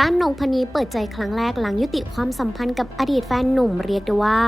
จ้านงพนีเปิดใจครั้งแรกหลังยุติความสัมพันธ์กับอดีตแฟนหนุ่มเรียกได้ว่า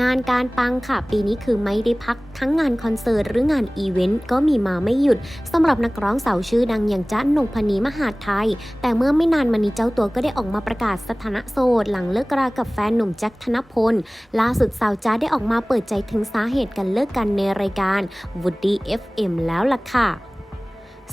งานการปังค่ะ ปีนี้คือไม่ได้พักทั้งงานคอนเสิร์ตหรืองานอีเวนต์ก็มีมาไม่หยุดสำหรับนักร้องสาวชื่อดังอย่างจ้านงพนีมหาไทย แต่เมื่อไม่นานมานี้เจ้าตัวก็ได้ออกมาประกาศสถานะโสดหลังเลิกรากับแฟนหนุ่มแจ็คธนพลล่าสุดสาวจ้าได้ออกมาเปิดใจถึงสาเหตุการเลิกกันในรายการ Woody FM แล้วล่ะค่ะ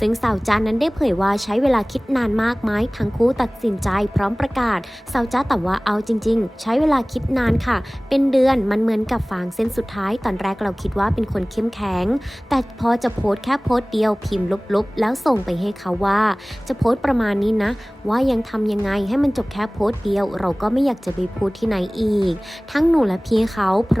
ซึ่งสาวจ้านั้นได้เผยว่าใช้เวลาคิดนานมากไหมทั้งคู่ตัดสินใจพร้อมประกาศสาวจ้าแต่ว่าเอาจริง ๆ ใช้เวลาคิดนานค่ะ เป็นเดือนมันเหมือนกับฟางเส้นสุดท้าย ตอนแรกเราคิดว่าเป็นคนเข้มแข็ง แต่พอจะโพสต์แค่โพสต์เดียวพิมพ์ลบๆ แล้วส่งไปให้เขาว่า จะโพสต์ประมาณนี้นะ ว่ายังทำยังไงให้มันจบแค่โพสต์เดียว เราก็ไม่อยากจะไปพูดที่ไหนอีก ทั้งหนูและพี่เขาเพร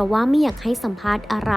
าะว่าไม่อยากให้สัมภาษณ์อะไร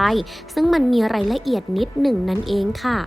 ซึ่งมันมีรายละเอียดนิดหนึ่งนั่นเองค่ะ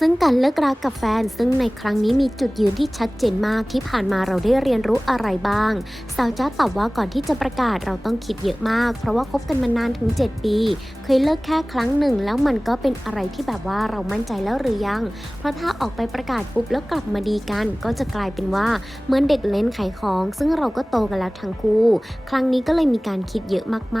ซึ่งการเลิกรากับแฟน ซึ่งในครั้งนี้มีจุดยืนที่ชัดเจนมากที่ผ่านมาเราได้เรียนรู้อะไรบ้าง สาวจ้าตอบว่าก่อนที่จะประกาศเราต้องคิดเยอะมาก เพราะว่าคบกันมานานถึง 7 ปี เคยเลิกแค่ครั้งหนึ่ง แล้วมันก็เป็นอะไรที่แบบว่าเรามั่นใจแล้วหรือยัง เพราะถ้าออกไปประกาศปุ๊บแล้วกลับมาดีกัน ก็จะกลายเป็นว่าเหมือนเด็กเล่นขายของ ซึ่งเราก็โตกันแล้วทั้งคู่ ครั้งนี้ก็เลยมีการคิดเยอะม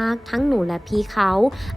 ากๆ ทั้งหนูและพี่เขา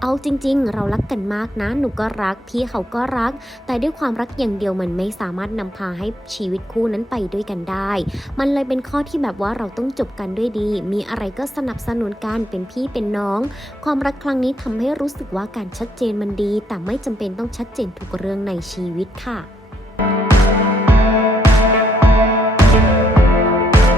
เอาจริง ๆ เรารักกันมากนะหนูก็รักพี่เขาก็รัก แต่ด้วยความความรักอย่างเดียวมันไม่สามารถนำพาให้ชีวิตคู่นั้นไปด้วยกันได้ มันเลยเป็นข้อที่แบบว่าเราต้องจบกันด้วยดี มีอะไรก็สนับสนุนกันเป็นพี่เป็นน้อง ความรักครั้งนี้ทำให้รู้สึกว่าการชัดเจนมันดี แต่ไม่จำเป็นต้องชัดเจนทุกเรื่องในชีวิตค่ะ